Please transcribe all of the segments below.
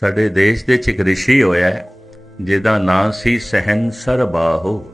ਸਾਡੇ ਦੇਸ਼ ਦੇ ਚ ਇੱਕ ਰਿਸ਼ੀ ਹੋਇਆ ਜਿਹਦਾ ਨਾਂ ਸੀ ਸਹਿਨਸਰ ਬਾਹੂ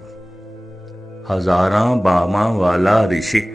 ਹਜ਼ਾਰਾਂ ਬਾਵਾਂ ਵਾਲਾ ਰਿਸ਼ੀ।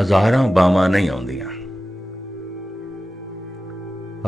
ਹਜ਼ਾਰਾਂ ਬਾਵਾਂ ਨਹੀਂ ਆਉਂਦੀਆਂ।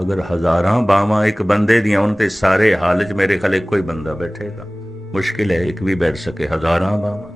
ਅਗਰ ਹਜ਼ਾਰਾਂ ਬਾਵਾਂ ਇੱਕ ਬੰਦੇ ਦੀਆਂ ਹੋਣ ਤੇ ਸਾਰੇ ਹਾਲ 'ਚ ਮੇਰੇ ਇੱਕੋ ਹੀ ਬੰਦਾ ਬੈਠੇਗਾ। ਮੁਸ਼ਕਿਲ ਹੈ, ਇੱਕ ਵੀ ਬੈਠ ਸਕੇ। ਹਜ਼ਾਰਾਂ ਬਾਵਾਂ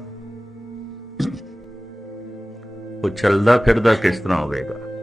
ਉਹ ਚੱਲਦਾ ਫਿਰਦਾ ਕਿਸ ਤਰ੍ਹਾਂ ਹੋਵੇਗਾ?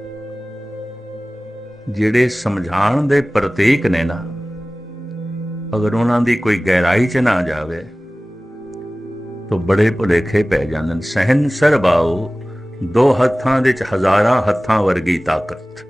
ਜਿਹੜੇ ਸਮਝਾਣ ਦੇ ਪ੍ਰਤੀਕ ਨੇ ਨਾ, ਅਗਰ ਉਹਨਾਂ ਦੀ ਕੋਈ ਗਹਿਰਾਈ 'ਚ ਨਾ ਜਾਵੇ, ਤਾਂ ਬੜੇ ਭੁਲੇਖੇ ਪੈ ਜਾਂਦੇ ਨੇ। ਸਹਿਨ ਸਰਬਾਉ ਦੋ ਹੱਥਾਂ ਦੇ ਚ ਹਜ਼ਾਰਾਂ ਹੱਥਾਂ ਵਰਗੀ ਤਾਕਤ।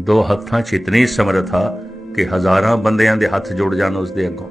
ਦੋ ਹੱਥਾਂ 'ਚ ਇਤਨੀ ਸਮਰਥਾ ਕਿ ਹਜ਼ਾਰਾਂ ਬੰਦਿਆਂ ਦੇ ਹੱਥ ਜੁੜ ਜਾਣ ਉਸ ਦੇ ਅੱਗੋਂ।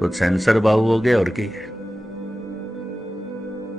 ਤੋ ਸੈਂਸਰ ਬਾਹੂ ਹੋ ਗਿਆ ਔਰ ਕੀ ਹੈ?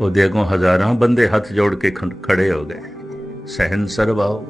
ਉਹਦੇ ਅੱਗੋਂ ਹਜ਼ਾਰਾਂ ਬੰਦੇ ਹੱਥ ਜੋੜ ਕੇ ਖੜੇ ਹੋ ਗਏ। ਸਹਿਨਸਰ ਬਾਹੂ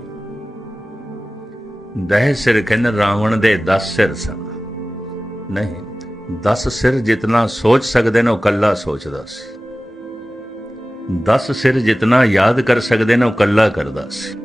ਦਹ ਸਿਰ ਕਹਿੰਦੇ ਰਾਵਣ ਦੇ 10 ਸਿਰ ਸਨ। ਨਹੀਂ 10 ਸਿਰ ਜਿਤਨਾ ਸੋਚ ਸਕਦੇ ਨੇ ਉਹ ਕੱਲਾ ਸੋਚਦਾ ਸੀ। 10 ਸਿਰ ਜਿਤਨਾ ਯਾਦ ਕਰ ਸਕਦੇ ਨੇ ਉਹ ਕੱਲਾ ਕਰਦਾ ਸੀ।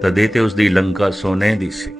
ਤਦੇ ਤੇ ਉਸ ਦੀ ਲੰਕਾ ਸੋਨੇ ਦੀ ਸੀ।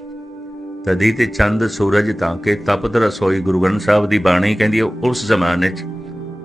ਤਦੀ ਤੇ ਚੰਦ ਸੂਰਜ ਤਾਂ ਕੇ ਤਪਤ ਰਸੋਈ ਗੁਰੂ ਗ੍ਰੰਥ ਸਾਹਿਬ ਦੀ ਬਾਣੀ ਕਹਿੰਦੀ ਹੈ, ਉਸ ਜ਼ਮਾਨੇ 'ਚ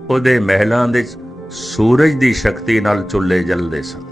ਉਹਦੇ ਮਹਿਲਾਂ ਦੇ ਸੂਰਜ ਦੀ ਸ਼ਕਤੀ ਨਾਲ ਚੁੱਲ੍ਹੇ ਜਲਦੇ ਸਨ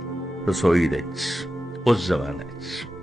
ਰਸੋਈ ਦੇ ਉਸ ਜ਼ਮਾਨੇ 'ਚ।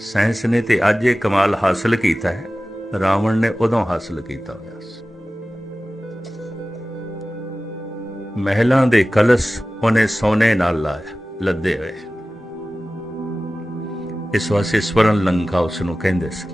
ਸਾਇੰਸ ਨੇ ਤੇ ਅੱਜ ਇਹ ਕਮਾਲ ਹਾਸਲ ਕੀਤਾ ਹੈ। ਰਾਵਣ ਨੇ ਉਦੋਂ ਹਾਸਲ ਕੀਤਾ ਹੋਇਆ ਸੀ। ਮਹਿਲਾਂ ਦੇ ਕਲਸ਼ ਉਹਨੇ ਸੋਨੇ ਨਾਲ ਲਾਇਆ, ਲੱਦੇ ਹੋਏ। ਇਸ ਵਾਸਤੇ ਸਵਰਨ ਲੰਕਾ ਉਸ ਨੂੰ ਕਹਿੰਦੇ ਸਨ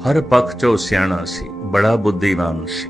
ਹਰ ਪੱਖ ਚੋਂ ਸਿਆਣਾ ਸੀ, ਬੜਾ ਬੁੱਧੀਮਾਨ ਸੀ।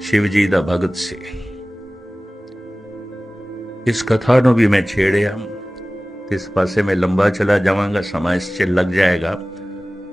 ਸ਼ਿਵ ਜੀ ਦਾ ਭਗਤ ਸੀ। ਇਸ ਕਥਾ ਨੂੰ ਵੀ ਮੈਂ ਛੇੜਿਆ। ਇਸ ਪਾਸੇ ਮੈਂ ਲੰਬਾ ਚਲਾ ਜਾਵਾਂਗਾ ਸਮਾਂ ਇਸ 'ਚ ਲੱਗ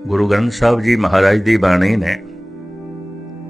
ਗੁਰੂ ਗ੍ਰੰਥ ਸਾਹਿਬ ਜੀ ਮਹਾਰਾਜ ਦੀ ਬਾਣੀ ਨੇ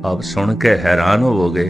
ਆਪ ਸੁਣ ਕੇ ਹੈਰਾਨ ਹੋਵੋਗੇ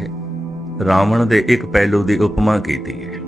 ਰਾਵਣ ਦੇ ਇੱਕ ਪਹਿਲੂ ਦੀ ਉਪਮਾ ਕੀਤੀ ਹੈ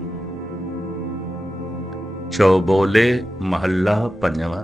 ਚੌਬੋਲੇ ਮਹੱਲਾ ਪੰਜਵਾਂ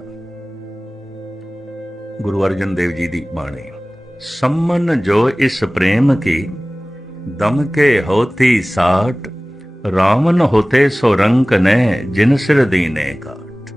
ਗੁਰੂ ਅਰਜਨ ਦੇਵ ਜੀ ਦੀ ਬਾਣੀ ਸੰਮਨ ਜੋ ਇਸ ਪ੍ਰੇਮ ਕੀ ਦਮ ਕੇ ਹੋਤੀ ਸਾਟ ਰਾਵਨ ਹੋਤੇ ਸੋ ਰੰਕ ਨੇ ਜਿਨ ਸਿਰ ਦੀਨੇ ਕਾਟ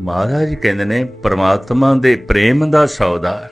ਮਹਾਰਾਜ ਕਹਿੰਦੇ ਨੇ, ਪ੍ਰਮਾਤਮਾ ਦੇ ਪ੍ਰੇਮ ਦਾ ਸੌਦਾ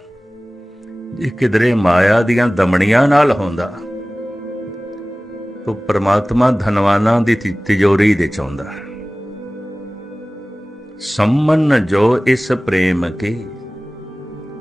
ਜੇ ਕਿਧਰੇ ਮਾਇਆ ਦੀਆਂ ਦਮਣੀਆਂ ਨਾਲ ਹੁੰਦਾ, ਤੋ ਪ੍ਰਮਾਤਮਾ ਧਨਵਾਨਾਂ ਦੀ ਤੀ- ਤਿਜੋਰੀ ਦੇ ਚਾਹੁੰਦਾ ਸੰਮਨ ਜੋ ਇਸ ਪ੍ਰੇਮ ਕੇ,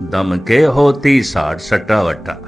ਦਮ ਕੇ ਹੋਤੀ ਸਾੜ ਸੱਟਾ ਵਟਾ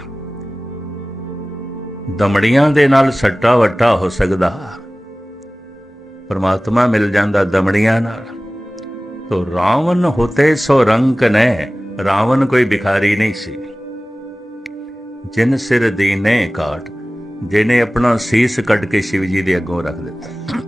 ਦਮੜੀਆਂ ਦੇ ਨਾਲ ਸੱਟਾ ਵੱਟਾ ਹੋ ਸਕਦਾ। ਪਰਮਾਤਮਾ ਮਿਲ ਜਾਂਦਾ ਦਮੜੀਆਂ ਨਾਲ। ਤੋ ਰਾਵਣ ਹੋਤੇ ਸੋ ਰੰਕ ਨੇ, ਰਾਵਣ ਕੋਈ ਭਿਖਾਰੀ ਨਹੀਂ ਸੀ। ਜਿਨ ਸਿਰ ਦੀਨੇ ਕਾਟ ਜਿਹਨੇ ਆਪਣਾ ਸੀਸ ਕੱਟ ਕੇ ਸ਼ਿਵ ਜੀ ਦੇ ਅੱਗੋਂ ਰੱਖ ਦਿੱਤਾ।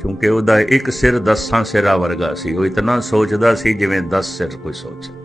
ਕਿਉਂਕਿ ਉਹਦਾ ਇੱਕ ਸਿਰ ਦਸਾਂ ਸਿਰਾਂ ਵਰਗਾ ਸੀ, ਉਹ ਇਤਨਾ ਸੋਚਦਾ ਸੀ ਜਿਵੇਂ 10 ਸਿਰ ਕੋਈ ਸੋਚੇ।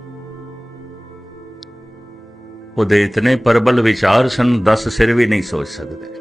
ਉਹਦੇ ਇਤਨੇ ਪਰਬਲ ਵਿਚਾਰ ਸਨ 10 ਸਿਰ ਵੀ ਨਹੀਂ ਸੋਚ ਸਕਦੇ।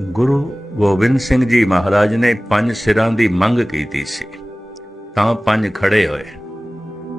ਗੁਰੂ ਗੋਬਿੰਦ ਸਿੰਘ ਜੀ ਮਹਾਰਾਜ ਨੇ ਪੰਜ ਸਿਰਾਂ ਦੀ ਮੰਗ ਕੀਤੀ ਸੀ। ਤਾਂ ਪੰਜ ਖੜੇ ਹੋਏ।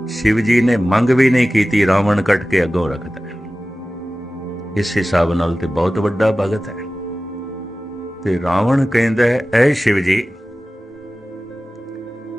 ਸ਼ਿਵ ਜੀ ਨੇ ਮੰਗ ਵੀ ਨਹੀਂ ਕੀਤੀ, ਰਾਵਣ ਕੱਟ ਕੇ ਅੱਗੋਂ ਰੱਖਦਾ ਇਸ ਹਿਸਾਬ ਨਾਲ ਤੇ ਬਹੁਤ ਵੱਡਾ ਭਗਤ ਹੈ। ਤੇ ਰਾਵਣ ਕਹਿੰਦਾ ਹੈ, ਐ ਸ਼ਿਵ ਜੀ,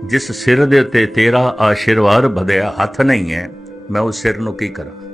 ਜਿਸ ਸਿਰ ਦੇ ਉੱਤੇ ਤੇਰਾ ਆਸ਼ੀਰਵਾਦ ਵਧਿਆ, ਹੱਥ ਨਹੀਂ ਹੈ ਮੈਂ ਉਸ ਸਿਰ ਨੂੰ ਕੀ ਕਰਾਂ?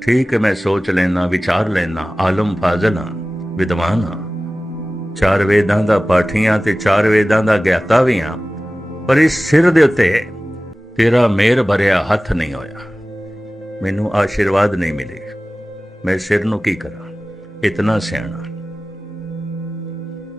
ਠੀਕ ਹੈ, ਮੈਂ ਸੋਚ ਲੈਣਾ ਵਿਚਾਰ ਲੈਣਾ ਆਲਮ ਫਾਜ਼ਲ ਹਾਂ, ਵਿਦਵਾਨ ਹਾਂ। ਚਾਰ ਵੇਦਾਂ ਦਾ ਪਾਠੀਆਂ ਤੇ ਚਾਰ ਵੇਦਾਂ ਦਾ ਗਿਆਤਾ ਵੀ ਹਾਂ। ਪਰ ਇਸ ਸਿਰ ਦੇ ਉੱਤੇ ਤੇਰਾ ਮਿਹਰ ਭਰਿਆ ਹੱਥ ਨਹੀਂ ਹੋਇਆ। ਮੈਨੂੰ ਆਸ਼ੀਰਵਾਦ ਨਹੀਂ ਮਿਲੇ। ਮੈਂ ਸਿਰ ਨੂੰ ਕੀ ਕਰਾਂ? ਇਤਨਾ ਸਿਆਣਾ।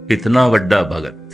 ਇਤਨਾ ਵੱਡਾ ਭਗਤ।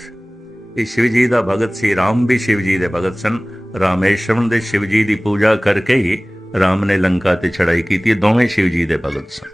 ਇਹ ਸ਼ਿਵ ਜੀ ਦਾ ਭਗਤ ਸੀ, ਰਾਮ ਵੀ ਸ਼ਿਵ ਜੀ ਦੇ ਭਗਤ ਸਨ। ਰਾਮੇਸ਼ਵਰ ਦੇ ਸ਼ਿਵ ਜੀ ਦੀ ਪੂਜਾ ਕਰਕੇ ਹੀ ਰਾਮ ਨੇ ਲੰਕਾ ਤੇ ਚੜਾਈ ਕੀਤੀ। ਦੋਵੇਂ ਸ਼ਿਵ ਜੀ ਦੇ ਭਗਤ ਸਨ।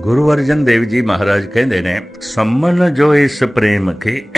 ਗੁਰੂ ਅਰਜਨ ਦੇਵ ਜੀ ਮਹਾਰਾਜ ਕਹਿੰਦੇ ਨੇ, ਸੰਮਨ ਜੋ ਇਸ ਪ੍ਰੇਮ ਕੇ,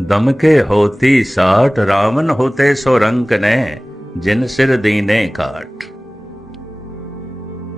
ਦਮ ਕੇ ਹੋਤੀ ਸਾਟ ਰਾਵਨ ਹੋਤੇ ਸੋ ਰੰਕ ਨੇ, ਜਿਨ ਸਿਰ ਦੀਨੇ ਕਾਟ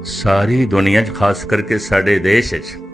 ਸਾਰੀ ਦੁਨੀਆ 'ਚ, ਖਾਸ ਕਰਕੇ ਸਾਡੇ ਦੇਸ਼ 'ਚ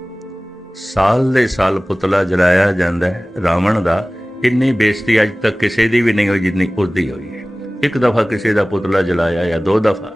ਸਾਲ ਦੇ ਸਾਲ ਪੁਤਲਾ ਜਲਾਇਆ ਜਾਂਦਾ ਹੈ। ਰਾਵਣ ਦਾ ਇੰਨੀ ਬੇਇੱਜ਼ਤੀ ਅੱਜ ਤੱਕ ਕਿਸੇ ਦੀ ਵੀ ਨਹੀਂ ਹੋਈ ਜਿੰਨੀ ਉਸਦੀ ਹੋਈ ਹੈ। ਇੱਕ ਦਫਾ ਕਿਸੇ ਦਾ ਪੁਤਲਾ ਜਲਾਇਆ ਜਾਂ ਦੋ ਦਫਾ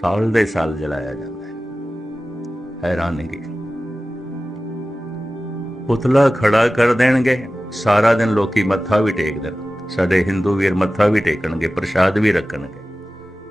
ਸਾਲ ਦੇ ਸਾਲ ਜਲਾਇਆ ਜਾਂਦਾ ਹੈ। ਹੈਰਾਨਗੀ ਪੁਤਲਾ ਖੜਾ ਕਰ ਦੇਣਗੇ, ਸਾਰਾ ਦਿਨ ਲੋਕੀ ਮੱਥਾ ਵੀ ਟੇਕਦੇ ਨੇ। ਸਾਡੇ ਹਿੰਦੂ ਵੀਰ ਮੱਥਾ ਵੀ ਟੇਕਣਗੇ, ਪ੍ਰਸ਼ਾਦ ਵੀ ਰੱਖਣਗੇ।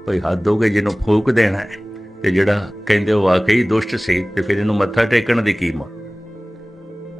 ਭਈ ਹੱਦ ਹੋ ਗਈ ਜਿਹਨੂੰ ਫੂਕ ਦੇਣਾ ਹੈ। ਤੇ ਜਿਹੜਾ ਕਹਿੰਦੇ ਉਹ ਵਾਕਈ ਦੁਸ਼ਟ ਸੀ, ਤੇ ਫਿਰ ਇਹਨੂੰ ਮੱਥਾ ਟੇਕਣ ਦੀ ਕੀ ਮੋਹ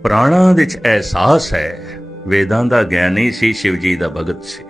ਪ੍ਰਾਣਾਂ ਵਿੱਚ ਅਹਿਸਾਸ ਹੈ, ਵੇਦਾਂ ਦਾ ਗਿਆਨੀ ਸੀ ਸ਼ਿਵ ਜੀ ਦਾ ਭਗਤ ਸੀ।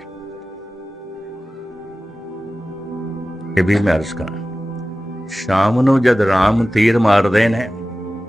ਇਹ ਵੀ ਮੈਂ ਅਰਜ਼ ਕਰਾਂ। ਸ਼ਾਮ ਨੂੰ ਜਦ ਰਾਮ ਤੀਰ ਮਾਰਦੇ ਨੇ,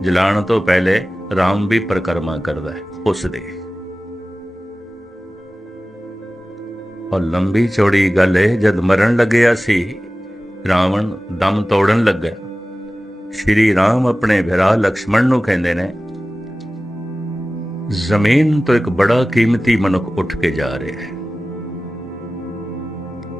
ਜਲਾਣ ਤੋਂ ਪਹਿਲੇ ਰਾਮ ਵੀ ਪ੍ਰਕਰਮਾ ਕਰਦਾ ਹੈ ਉਸ ਦੇ ਔਰ ਲੰਬੀ ਚੌੜੀ ਗੱਲ ਹੈ ਜਦ ਮਰਨ ਲੱਗਿਆ ਸੀ ਰਾਵਣ ਦਮ ਤੋੜਨ ਲੱਗਾ। ਸ਼੍ਰੀ ਰਾਮ ਆਪਣੇ ਭਰਾ ਲక్ష్మణ ਨੂੰ ਕਹਿੰਦੇ ਨੇ, ਜ਼ਮੀਨ ਤੋਂ ਇੱਕ ਬੜਾ ਕੀਮਤੀ ਮਨੁੱਖ ਉੱਠ ਕੇ ਜਾ ਰਿਹਾ ਹੈ।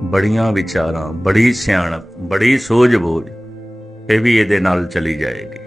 ਬੜੀਆਂ ਵਿਚਾਰਾਂ, ਬੜੀ ਸਿਆਣਪ, ਬੜੀ ਸੋਝ ਬੋਝ, ਇਹ ਵੀ ਇਹਦੇ ਨਾਲ ਚਲੀ ਜਾਏਗੀ।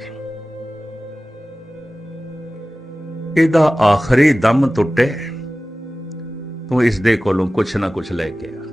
ਇਹਦਾ ਆਖਰੀ ਦਮ ਟੁੱਟੇ ਤੂੰ ਇਸ ਦੇ ਕੋਲੋਂ ਕੁਛ ਨਾ ਕੁਛ ਲੈ ਕੇ ਆ।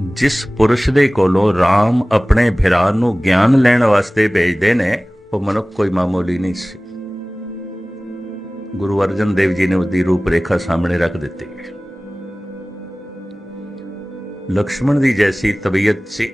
ਜਿਸ ਪੁਰਸ਼ ਦੇ ਕੋਲੋਂ RAM ਆਪਣੇ ਭਰਾ ਨੂੰ ਗਿਆਨ ਲੈਣ ਵਾਸਤੇ ਭੇਜਦੇ ਨੇ, ਉਹ ਮਨੁੱਖ ਕੋਈ ਮਾਮੂਲੀ ਨਹੀਂ ਸੀ। ਗੁਰੂ ਅਰਜਨ ਦੇਵ ਜੀ ਨੇ ਉਸ ਦੀ ਰੂਪ ਰੇਖਾ ਸਾਹਮਣੇ ਰੱਖ ਦਿੱਤੀ। ਲਕਸ਼ਮਣ ਦੀ ਜੈਸੀ ਤਬੀਅਤ ਸੀ,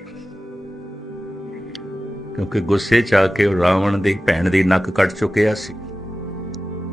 ਕਿਉਂਕਿ ਗੁੱਸੇ ਚ ਆ ਕੇ ਉਹ ਰਾਵਣ ਦੀ ਭੈਣ ਦੀ ਨੱਕ ਕੱਟ ਚੁੱਕਿਆ ਸੀ।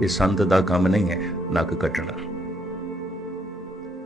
ਇਹ ਸੰਤ ਦਾ ਕੰਮ ਨਹੀਂ ਹੈ, ਨੱਕ ਕੱਟਣਾ।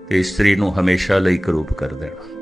ਤੇ ਇਸਤਰੀ ਨੂੰ ਹਮੇਸ਼ਾ ਲਈ ਕਰੂਪ ਕਰ ਦੇਣਾ।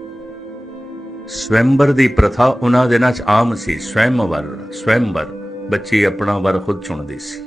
ਸਵੈੰਬਰ ਦੀ ਪ੍ਰਥਾ ਉਹਨਾਂ ਦਿਨਾਂ 'ਚ ਆਮ ਸੀ। ਸਵੈੰਵਰ, ਸਵੈੰਬਰ, ਬੱਚੀ ਆਪਣਾ ਵਰ ਖੁਦ ਚੁਣਦੀ ਸੀ।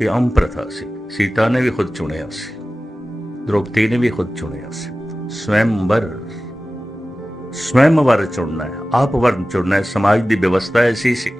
ਇਹ ਆਮ ਪ੍ਰਥਾ ਸੀ। ਸੀਤਾ ਨੇ ਵੀ ਖੁਦ ਚੁਣਿਆ ਸੀ। ਦ੍ਰੋਪਦੀ ਨੇ ਵੀ ਖੁਦ ਚੁਣਿਆ ਸੀ। ਸਵੈੰਬਰ ਸਵੈਮ ਵਰ ਚੁਣਨਾ ਹੈ। ਆਪ ਵਰ ਚੁਣਨਾ ਹੈ। ਸਮਾਜ ਦੀ ਵਿਵਸਥਾ ਐਸੀ ਸੀ।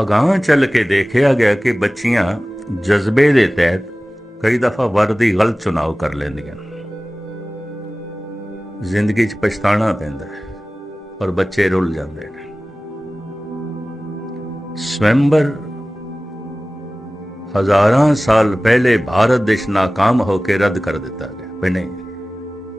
ਅਗਾਹ ਚੱਲ ਕੇ ਦੇਖਿਆ ਗਿਆ ਕਿ ਬੱਚੀਆਂ ਜਜ਼ਬੇ ਦੇ ਤਹਿਤ ਕਈ ਦਫਾ ਵਰ ਦੀ ਗਲਤ ਚੁਣਾਵ ਕਰ ਲੈਂਦੀਆਂ। ਜ਼ਿੰਦਗੀ 'ਚ ਪਛਤਾਣਾ ਪੈਂਦਾ ਹੈ ਔਰ ਬੱਚੇ ਰੁੱਲ ਜਾਂਦੇ ਨੇ। ਸਵੈੰਬਰ ਹਜ਼ਾਰਾਂ ਸਾਲ ਪਹਿਲੇ ਭਾਰਤ ਦੇਸ਼ ਨਾਕਾਮ ਹੋ ਕੇ ਰੱਦ ਕਰ ਦਿੱਤਾ ਗਿਆ। ਵੀ ਨਹੀਂ,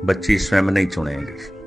ਬੱਚੀ ਸਵੈਮ ਨਹੀਂ ਚੁਣੇਗੀ।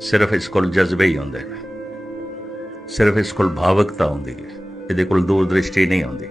ਸਿਰਫ ਇਸ ਕੋਲ ਜਜ਼ਬੇ ਹੀ ਹੁੰਦੇ ਨੇ। ਸਿਰਫ ਇਸ ਕੋਲ ਭਾਵਕਤਾ ਹੁੰਦੀ ਹੈ। ਇਹਦੇ ਕੋਲ ਦੂਰ ਦ੍ਰਿਸ਼ਟੀ ਨਹੀਂ ਹੁੰਦੀ।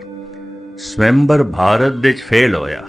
ਸਵੈੰਬਰ ਭਾਰਤ ਦੇ ਵਿੱਚ ਫੇਲ ਹੋਇਆ।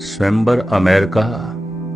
ਸਵੈੰਬਰ ਅਮਰੀਕਾ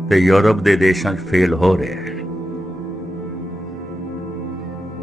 ਤੇ ਯੂਰਪ ਦੇ ਦੇਸ਼ਾਂ 'ਚ ਫੇਲ ਹੋ ਰਿਹਾ ਹੈ।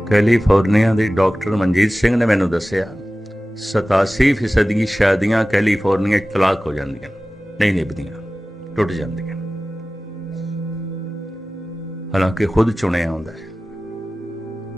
ਕੈਲੀਫੋਰਨੀਆ ਦੇ ਡਾਕਟਰ ਮਨਜੀਤ ਸਿੰਘ ਨੇ ਮੈਨੂੰ ਦੱਸਿਆ 87% ਦੀ ਸ਼ਾਦੀਆਂ ਕੈਲੀਫੋਰਨੀਆ 'ਚ ਤਲਾਕ ਹੋ ਜਾਂਦੀਆਂ, ਨਹੀਂ ਨਿਭਦੀਆਂ, ਟੁੱਟ ਜਾਂਦੀਆਂ। ਹਾਲਾਂਕਿ ਖੁਦ ਚੁਣਿਆ ਹੁੰਦਾ ਹੈ।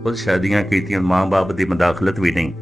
ਖੁਦ ਸ਼ਾਦੀਆਂ ਕੀਤੀਆਂ ਮਾਂ-ਬਾਪ ਦੀ ਮਦਾਖਲਤ ਵੀ ਨਹੀਂ,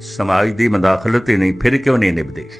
ਸਮਾਜ ਦੀ ਮਦਾਖਲਤ ਹੀ ਨਹੀਂ, ਫਿਰ ਕਿਉਂ ਨਹੀਂ ਨਿਭਦੇ?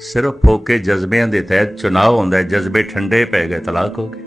ਸਿਰਫ ਹੋ ਕੇ ਜਜ਼ਬਿਆਂ ਦੇ ਤਹਿਤ ਚੁਣਾਅ ਹੁੰਦਾ ਹੈ, ਜਜ਼ਬੇ ਠੰਡੇ ਪੈ ਗਏ, ਤਲਾਕ ਹੋ ਗਏ।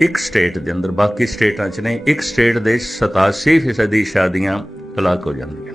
ਇੱਕ ਸਟੇਟ ਦੇ ਅੰਦਰ ਬਾਕੀ ਸਟੇਟਾਂ 'ਚ ਨਹੀਂ, ਇੱਕ ਸਟੇਟ ਦੇ 87% ਦੀ ਸ਼ਾਦੀਆਂ ਤਲਾਕ ਹੋ ਜਾਂਦੀਆਂ।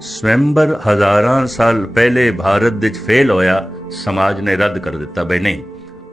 ਸਵੈਂਬਰ ਹਜ਼ਾਰਾਂ ਸਾਲ ਪਹਿਲੇ ਭਾਰਤ ਵਿੱਚ ਫੇਲ ਹੋਇਆ, ਸਮਾਜ ਨੇ ਰੱਦ ਕਰ ਦਿੱਤਾ ਬਈ ਨਹੀਂ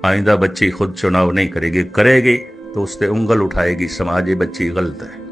ਆਇੰਦਾ ਬੱਚੀ ਖੁਦ ਚੁਣਾਵ ਨਹੀਂ ਕਰੇਗੀ ਕਰੇਗੀ ਤਾਂ ਉਸ ਤੇ ਉਂਗਲ ਉਠਾਏਗੀ, ਸਮਾਜ ਇਹ ਬੱਚੀ ਗਲਤ ਹੈ।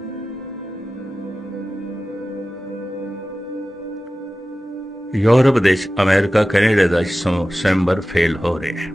ਯੂਰਪ ਦੇਸ਼, ਅਮਰੀਕਾ, ਕੈਨੇਡਾ ਦਾ ਸਵੈਂਬਰ ਫੇਲ ਹੋ ਰਿਹਾ ਹੈ।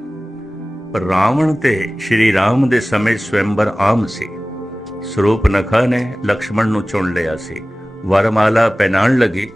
ਪਰ ਰਾਵਣ ਤੇ ਸ਼੍ਰੀ ਰਾਮ ਦੇ ਸਮੇਂ ਸਵੈਂਬਰ ਆਮ ਸੀ। ਸਰੂਪ ਨਖਾ ਨੇ ਲਕਸ਼ਮਣ ਨੂੰ ਚੁਣ ਲਿਆ ਸੀ। ਵਰਮਾਲਾ ਪਹਿਨਾਣ ਲੱਗੀ।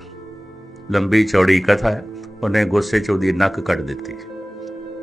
ਲੰਬੀ ਚੌੜੀ ਕਥਾ ਉਹਨੇ ਗੁੱਸੇ 'ਚ ਉਹਦੀ ਨੱਕ ਕੱਟ ਦਿੱਤੀ।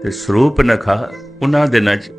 ਤੇ ਸਰੂਪ ਨਖਾ ਉਹਨਾਂ ਦਿਨਾਂ 'ਚ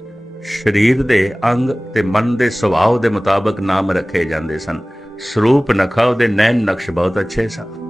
ਸਰੀਰ ਦੇ ਅੰਗ ਤੇ ਮਨ ਦੇ ਸੁਭਾਅ ਦੇ ਮੁਤਾਬਕ ਨਾਮ ਰੱਖੇ ਜਾਂਦੇ ਸਨ। ਸਰੂਪ ਨਖਾ ਉਹਦੇ ਨੈਣ ਨਕਸ਼ ਬਹੁਤ ਅੱਛੇ ਸਨ।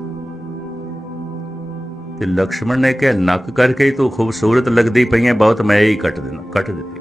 ਤੇ ਲਕਸ਼ਮਣ ਨੇ ਕਿਹਾ, ਨੱਕ ਕਰਕੇ ਹੀ ਤੂੰ ਖੂਬਸੂਰਤ ਲੱਗਦੀ ਪਈ ਹੈ ਬਹੁਤ ਮੈਂ ਹੀ ਕੱਟ ਦੇਣਾ ਕੱਟ ਦਿੱਤੀ।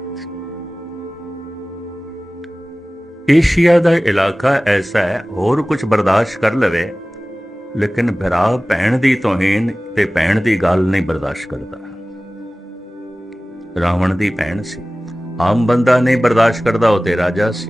ਏਸ਼ੀਆ ਦਾ ਇਲਾਕਾ ਐਸਾ ਹੈ, ਹੋਰ ਕੁਝ ਬਰਦਾਸ਼ਤ ਕਰ ਲਵੇ, ਲੇਕਿਨ ਭਰਾ ਭੈਣ ਦੀ ਤੋਹੀਨ ਤੇ ਭੈਣ ਦੀ ਗੱਲ ਨਹੀਂ ਬਰਦਾਸ਼ਤ ਕਰਦਾ। ਰਾਵਣ ਦੀ ਭੈਣ ਸੀ। ਆਮ ਬੰਦਾ ਨਹੀਂ ਬਰਦਾਸ਼ਤ ਕਰਦਾ, ਉਹ ਤੇ ਰਾਜਾ ਸੀ।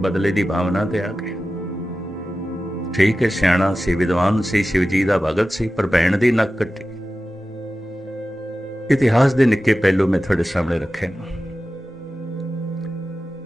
ਬਦਲੇ ਦੀ ਭਾਵਨਾ ਤੇ ਆ ਗਿਆ। ਠੀਕ ਹੈ, ਸਿਆਣਾ ਸੀ, ਵਿਦਵਾਨ ਸੀ ਸ਼ਿਵਜੀ ਦਾ ਭਗਤ ਸੀ, ਪਰ ਭੈਣ ਦੀ ਨੱਕ ਕੱਟੀ। ਇਤਿਹਾਸ ਦੇ ਨਿੱਕੇ ਪਹਿਲੂ ਮੈਂ ਤੁਹਾਡੇ ਸਾਹਮਣੇ ਰੱਖੇ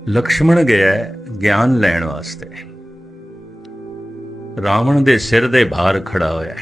ਲਕਸ਼ਮਣ ਗਿਆ ਗਿਆਨ ਲੈਣ ਵਾਸਤੇ। ਰਾਵਣ ਦੇ ਸਿਰ ਦੇ ਭਾਰ ਖੜਾ ਹੋਇਆ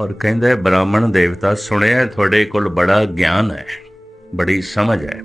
ਔਰ ਕਹਿੰਦਾ ਬ੍ਰਾਹਮਣ ਦੇਵਤਾ, ਸੁਣਿਆ ਤੁਹਾਡੇ ਕੋਲ ਬੜਾ ਗਿਆਨ ਹੈ, ਬੜੀ ਸਮਝ ਹੈ,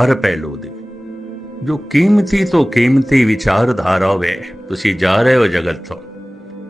ਹਰ ਪਹਿਲੂ ਦੀ। ਜੋ ਕੀਮਤੀ ਤੋਂ ਕੀਮਤੀ ਵਿਚਾਰਧਾਰਾ ਹੋਵੇ, ਤੁਸੀਂ ਜਾ ਰਹੇ ਹੋ ਜਗਤ ਤੋਂ।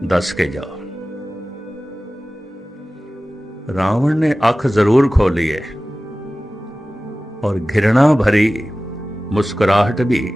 ਦੱਸ ਕੇ ਜਾਓ। ਰਾਵਣ ਨੇ ਅੱਖ ਜ਼ਰੂਰ ਖੋਲੀ ਹੈ ਔਰ ਘਿਰਣਾ ਭਰੀ ਮੁਸਕਰਾਹਟ ਵੀ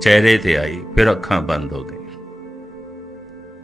ਚਿਹਰੇ ਤੇ ਆਈ, ਫਿਰ ਅੱਖਾਂ ਬੰਦ ਹੋ ਗਈ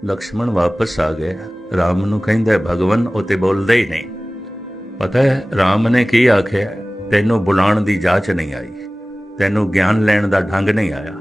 ਲਕਸ਼ਮਣ ਵਾਪਸ ਆ ਗਿਆ ਰਾਮ ਨੂੰ ਕਹਿੰਦਾ, ਭਗਵਾਨ, ਉਹ ਤੇ ਬੋਲਦਾ ਹੀ ਨਹੀਂ। ਪਤਾ ਹੈ, ਰਾਮ ਨੇ ਕੀ ਆਖਿਆ? ਤੈਨੂੰ ਬੁਲਾਉਣ ਦੀ ਜਾਚ ਨਹੀਂ ਆਈ। ਤੈਨੂੰ ਗਿਆਨ ਲੈਣ ਦਾ ਢੰਗ ਨਹੀਂ ਆਇਆ।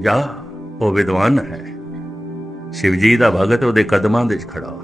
ਜਾ, ਉਹ ਵਿਦਵਾਨ ਹੈ। ਸ਼ਿਵਜੀ ਦਾ ਭਗਤ ਉਹਦੇ ਕਦਮਾਂ ਦੇ ਖੜਾ।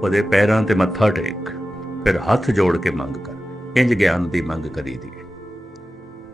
ਉਹਦੇ ਪੈਰਾਂ ਤੇ ਮੱਥਾ ਟੇਕ। ਫਿਰ ਹੱਥ ਜੋੜ ਕੇ ਮੰਗ ਕਰ। ਇੰਜ ਗਿਆਨ ਦੀ ਮੰਗ ਕਰੀ ਦੀ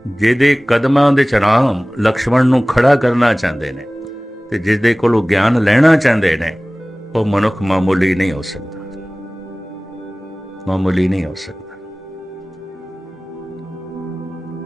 ਜਿਹਦੇ ਕਦਮਾਂ ਦੇ ਚਰਾਮ ਲਕਸ਼ਮਣ ਨੂੰ ਖੜਾ ਕਰਨਾ ਚਾਹੁੰਦੇ ਨੇ ਤੇ ਜਿਸ ਦੇ ਉਹ ਗਿਆਨ ਲੈਣਾ ਚਾਹੁੰਦੇ ਨੇ, ਉਹ ਮਨੁੱਖ ਮਾਮੂਲੀ ਨਹੀਂ ਹੋ ਸਕਦਾ। ਮਾਮੂਲੀ ਨਹੀਂ ਹੋ ਸਕਦਾ।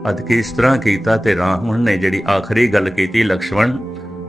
ਅਦ ਕਿ ਇਸ ਤਰ੍ਹਾਂ ਕੀਤਾ ਤੇ ਰਾਵਣ ਨੇ ਜਿਹੜੀ ਆਖਰੀ ਗੱਲ ਕੀਤੀ ਲਕਸ਼ਮਣ,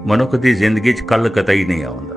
ਮਨੁੱਖ ਦੀ ਜ਼ਿੰਦਗੀ 'ਚ ਕੱਲ ਕਤਈ ਨਹੀਂ ਆਉਂਦਾ।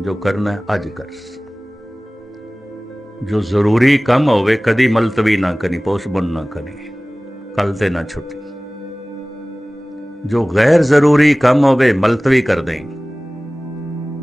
ਜੋ ਕਰਨਾ ਹੈ, ਅੱਜ ਕਰ। ਜੋ ਜ਼ਰੂਰੀ ਕੰਮ ਹੋਵੇ, ਕਦੀ ਮਲਤਵੀ ਨਾ ਕਰੀ ਪੋਸਟਪੋਨ ਨਾ ਕਰੀ ਕੱਲ ਤੇ ਨਾ ਛੁੱਟੀ। ਜੋ ਗੈਰ ਜ਼ਰੂਰੀ ਕੰਮ ਹੋਵੇ, ਮਲਤਵੀ ਕਰ ਦੇ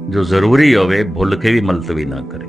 ਜੋ ਜ਼ਰੂਰੀ ਹੋਵੇ, ਭੁੱਲ ਕੇ ਵੀ ਮਲਤਵੀ ਨਾ ਕਰੇ।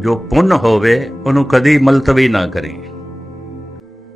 ਜੋ ਪੁੰਨ ਹੋਵੇ, ਉਹਨੂੰ ਕਦੀ ਮਲਤਵੀ ਨਾ ਕਰੇ।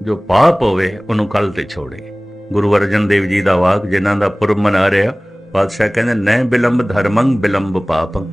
ਜੋ ਪਾਪ ਹੋਵੇ, ਉਹਨੂੰ ਕੱਲ ਤੇ ਛੋੜੇ। ਗੁਰੂ ਅਰਜਨ ਦੇਵ ਜੀ ਦਾ ਵਾਕ, ਜਿਨ੍ਹਾਂ ਦਾ ਪੁਰਬ ਮਨਾ ਰਿਹਾ, ਪਾਤਸ਼ਾਹ ਕਹਿੰਦੇ ਨੈ ਬਿਲੰਬ ਧਰਮੰ, ਬਿਲੰਬ ਪਾਪੰ।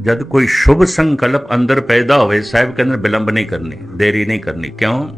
ਜਦ ਕੋਈ ਸ਼ੁਭ ਸੰਕਲਪ ਅੰਦਰ ਪੈਦਾ ਹੋਵੇ, ਸਾਹਿਬ ਕਹਿੰਦੇ, ਬਿਲੰਬ ਨਹੀਂ ਕਰਨੀ, ਦੇਰੀ ਨਹੀਂ ਕਰਨੀ। ਕਿਉਂ?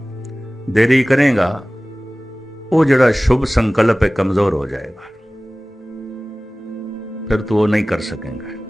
ਦੇਰੀ ਕਰੇਗਾ, ਉਹ ਜਿਹੜਾ ਸ਼ੁਭ ਸੰਕਲਪ ਹੈ, ਕਮਜ਼ੋਰ ਹੋ ਜਾਏਗਾ। ਫਿਰ ਤੂੰ ਉਹ ਨਹੀਂ ਕਰ ਸਕੇਗਾ।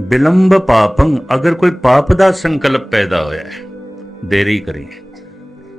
ਬਿਲੰਬ ਪਾਪੰ, ਅਗਰ ਕੋਈ ਪਾਪ ਦਾ ਸੰਕਲਪ ਪੈਦਾ ਹੋਇਆ ਹੈ ਦੇਰੀ ਕਰੀ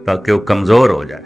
ਤਾਂ ਕਿ ਉਹ ਕਮਜ਼ੋਰ ਹੋ ਜਾਏ।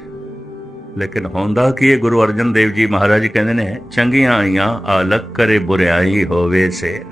ਲੇਕਿਨ ਹੁੰਦਾ ਕੀ ਇਹ ਗੁਰੂ ਅਰਜਨ ਦੇਵ ਜੀ ਮਹਾਰਾਜ ਕਹਿੰਦੇ ਨੇ, ਚੰਗੀਆਂ ਆਈਆਂ, ਆਲਕ ਕਰੇ ਬੁਰਾਈ ਹੋਵੇ ਸੇ।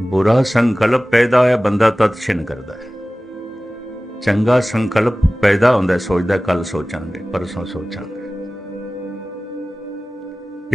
ਬੁਰਾ ਸੰਕਲਪ ਪੈਦਾ ਹੋਇਆ, ਬੰਦਾ ਤਤ ਛਿਨ ਕਰਦਾ ਹੈ। ਚੰਗਾ ਸੰਕਲਪ ਪੈਦਾ ਹੁੰਦਾ, ਸੋਚਦਾ ਕੱਲ ਸੋਚਾਂਗੇ, ਪਰਸੋਂ ਸੋਚਾਂਗੇ।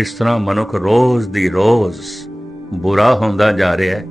ਇਸ ਤਰ੍ਹਾਂ ਮਨੁੱਖ ਰੋਜ਼ ਦੀ ਰੋਜ਼ ਬੁਰਾ ਹੁੰਦਾ ਜਾ ਰਿਹਾ ਹੈ,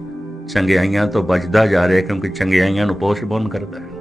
ਚੰਗਿਆਈਆਂ ਤੋਂ ਬਚਦਾ ਜਾ ਰਿਹਾ ਕਿਉਂਕਿ ਚੰਗਿਆਈਆਂ ਨੂੰ ਪੋਸਟਪੋਨ ਕਰਦਾ ਹੈ।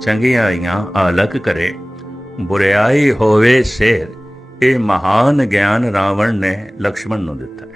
ਚੰਗਿਆਈਆਂ ਆਲਕ ਕਰੇ। ਬੁਰਿਆਈ ਹੋਵੇ ਸੇਰ, ਇਹ ਮਹਾਨ ਗਿਆਨ ਰਾਵਣ ਨੇ ਲਕਸ਼ਮਣ ਨੂੰ ਦਿੱਤਾ ਹੈ।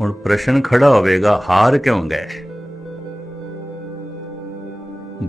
ਹੁਣ ਪ੍ਰਸ਼ਨ ਖੜਾ ਹੋਵੇਗਾ, ਹਾਰ ਕਿਉਂ ਗਏ?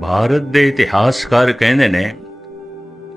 ਭਾਰਤ ਦੇ ਇਤਿਹਾਸਕਾਰ ਕਹਿੰਦੇ ਨੇ,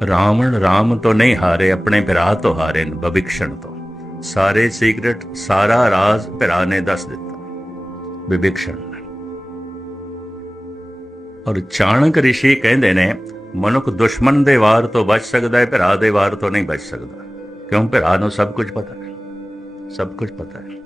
ਰਾਵਣ ਰਾਮ ਤੋਂ ਨਹੀਂ ਹਾਰੇ, ਆਪਣੇ ਭਰਾ ਤੋਂ ਹਾਰੇ ਨੇ ਵਿਭੀਸ਼ਣ ਤੋਂ। ਸਾਰੇ ਸੀਕ੍ਰੇਟ ਸਾਰਾ ਰਾਜ਼ ਭਰਾ ਨੇ ਦੱਸ ਦਿੱਤਾ। ਵਿਭੀਸ਼ਣ ਔਰ ਚਾਣਕ ਰਿਸ਼ੀ ਕਹਿੰਦੇ ਨੇ, ਮਨੁੱਖ ਦੁਸ਼ਮਣ ਦੇ ਵਾਰ ਤੋਂ ਬਚ ਸਕਦਾ ਹੈ, ਭਰਾ ਦੇ ਵਾਰ ਤੋਂ ਨਹੀਂ ਬਚ ਸਕਦਾ। ਕਿਉਂ? ਭਰਾ ਨੂੰ ਸਭ ਕੁਝ ਪਤਾ ਹੈ। ਸਭ ਕੁਝ ਪਤਾ ਹੈ।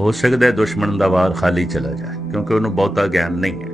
ਹੋ ਸਕਦਾ ਹੈ ਦੁਸ਼ਮਣ ਦਾ ਵਾਰ ਖਾਲੀ ਚਲਾ ਜਾਏ, ਕਿਉਂਕਿ ਉਹਨੂੰ ਬਹੁਤਾ ਗਿਆਨ ਨਹੀਂ ਹੈ।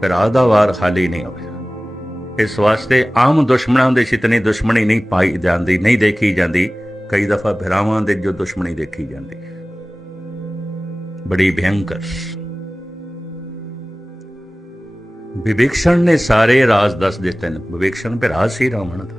ਭਰਾ ਦਾ ਵਾਰ ਖਾਲੀ ਨਹੀਂ ਹੋਇਆ। ਇਸ ਵਾਸਤੇ ਆਮ ਦੁਸ਼ਮਣਾਂ ਦੇ ਇਤਨੀ ਦੁਸ਼ਮਣੀ ਨਹੀਂ ਪਾਈ ਜਾਂਦੀ, ਨਹੀਂ ਦੇਖੀ ਜਾਂਦੀ। ਕਈ ਦਫਾ ਭਰਾਵਾਂ ਦੇ ਜੋ ਦੁਸ਼ਮਣੀ ਦੇਖੀ ਜਾਂਦੀ ਬੜੀ ਭਿਆਨਕ ਵਿਵੇਕਸ਼ਣ ਨੇ ਸਾਰੇ ਰਾਜ਼ ਦੱਸ ਦਿੱਤੇ ਨੇ। ਵਿਵੇਕਸ਼ਣ ਭਰਾ ਸੀ, ਰਾਵਣ ਦਾ।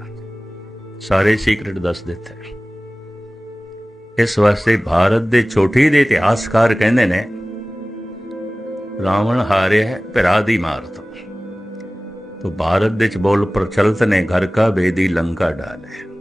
ਸਾਰੇ ਸੀਕ੍ਰੇਟ ਦੱਸ ਦਿੱਤੇ। ਇਸ ਵਾਸਤੇ ਭਾਰਤ ਦੇ ਛੋਟੀ ਦੇ ਇਤਿਹਾਸਕਾਰ ਕਹਿੰਦੇ ਨੇ, ਰਾਵਣ ਹਾਰਿਆ ਹੈ, ਭਰਾ ਦੀ ਮਾਰ ਤੋਂ। ਤੋ ਭਾਰਤ ਦੇ ਚ ਬੋਲ ਪ੍ਰਚਲਿਤ ਨੇ, ਘਰ ਕਾ ਬੇਦੀ ਲੰਕਾ ਡਾਲੇ।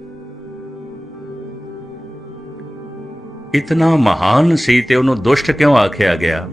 ਇਤਨਾ ਮਹਾਨ ਸੀ ਤੇ ਉਹਨੂੰ ਦੁਸ਼ਟ ਕਿਉਂ ਆਖਿਆ ਗਿਆ?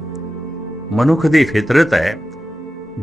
ਮਨੁੱਖ ਦੀ ਫਿਤਰਤ ਹੈ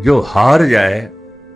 ਜੋ ਹਾਰ ਜਾਏ,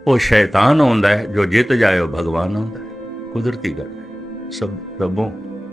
ਉਹ ਸ਼ੈਤਾਨ ਹੁੰਦਾ ਹੈ, ਜੋ ਜਿੱਤ ਜਾਏ, ਉਹ ਭਗਵਾਨ ਹੁੰਦਾ ਹੈ। ਕੁਦਰਤੀ ਗੱਲ ਹੈ। ਸਭ ਰੱਬੋਂ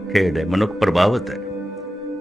ਖੇਡ ਹੈ, ਮਨੁੱਖ ਪ੍ਰਭਾਵਿਤ ਹੈ।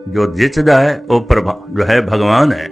ਜੋ ਜਿੱਤਦਾ ਹੈ, ਉਹ ਪ੍ਰਭਾ, ਜੋ ਹੈ ਭਗਵਾਨ ਹੈ,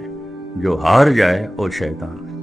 ਜੋ ਹਾਰ ਜਾਏ, ਉਹ ਸ਼ੈਤਾਨ ਹੈ।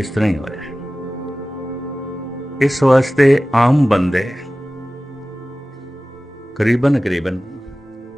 ਇਸ ਤਰ੍ਹਾਂ ਹੀ ਹੋਇਆ ਇਸ ਵਾਸਤੇ ਆਮ ਬੰਦੇ ਕਰੀਬਨ ਕਰੀਬਨ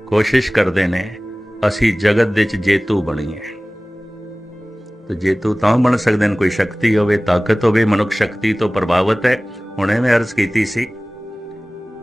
ਕੋਸ਼ਿਸ਼ ਕਰਦੇ ਨੇ ਅਸੀਂ ਜਗਤ ਦੇ ਵਿੱਚ ਜੇਤੂ ਬਣੀਏ। ਤੇ ਜੇਤੂ ਤਾਂ ਬਣ ਸਕਦੇ ਨੇ, ਕੋਈ ਸ਼ਕਤੀ ਹੋਵੇ, ਤਾਕਤ ਹੋਵੇ, ਮਨੁੱਖ ਸ਼ਕਤੀ ਤੋਂ ਪ੍ਰਭਾਵਿਤ ਹੈ। ਹੁਣੇ ਮੈਂ ਅਰਜ਼ ਕੀਤੀ ਸੀ,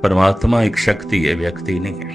ਪਰਮਾਤਮਾ ਇੱਕ ਸ਼ਕਤੀ ਹੈ, ਵਿਅਕਤੀ ਨਹੀਂ ਹੈ।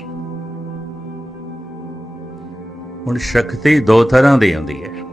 ਹੁਣ ਸ਼ਕਤੀ ਦੋ ਤਰ੍ਹਾਂ ਦੀ ਹੁੰਦੀ ਹੈ।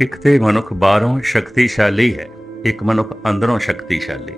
ਇੱਕ ਤੇ ਮਨੁੱਖ ਬਾਹਰੋਂ ਸ਼ਕਤੀਸ਼ਾਲੀ ਹੈ, ਇੱਕ ਮਨੁੱਖ ਅੰਦਰੋਂ ਸ਼ਕਤੀਸ਼ਾਲੀ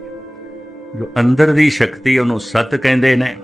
ਜੋ ਅੰਦਰ ਦੀ ਸ਼ਕਤੀ ਉਹਨੂੰ ਸਤ ਕਹਿੰਦੇ ਨੇ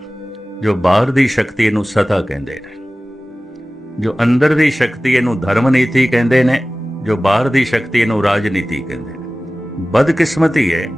ਜੋ ਬਾਹਰ ਦੀ ਸ਼ਕਤੀ ਇਹਨੂੰ ਸਤਾ ਕਹਿੰਦੇ ਨੇ। ਜੋ ਅੰਦਰ ਦੀ ਸ਼ਕਤੀ ਇਹਨੂੰ ਧਰਮ ਨੀਤੀ ਕਹਿੰਦੇ ਨੇ, ਜੋ ਬਾਹਰ ਦੀ ਸ਼ਕਤੀ ਇਹਨੂੰ ਰਾਜਨੀਤੀ ਕਹਿੰਦੇ ਨੇ। ਬਦਕਿਸਮਤੀ ਹੈ।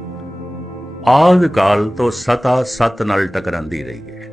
ਆਦ ਕਾਲ ਤੋਂ ਸਤਾ ਸਤ ਨਾਲ ਟਕਰਾਂਦੀ ਰਹੀ ਹੈ।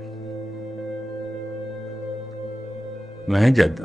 ਮੈਂ ਜਦ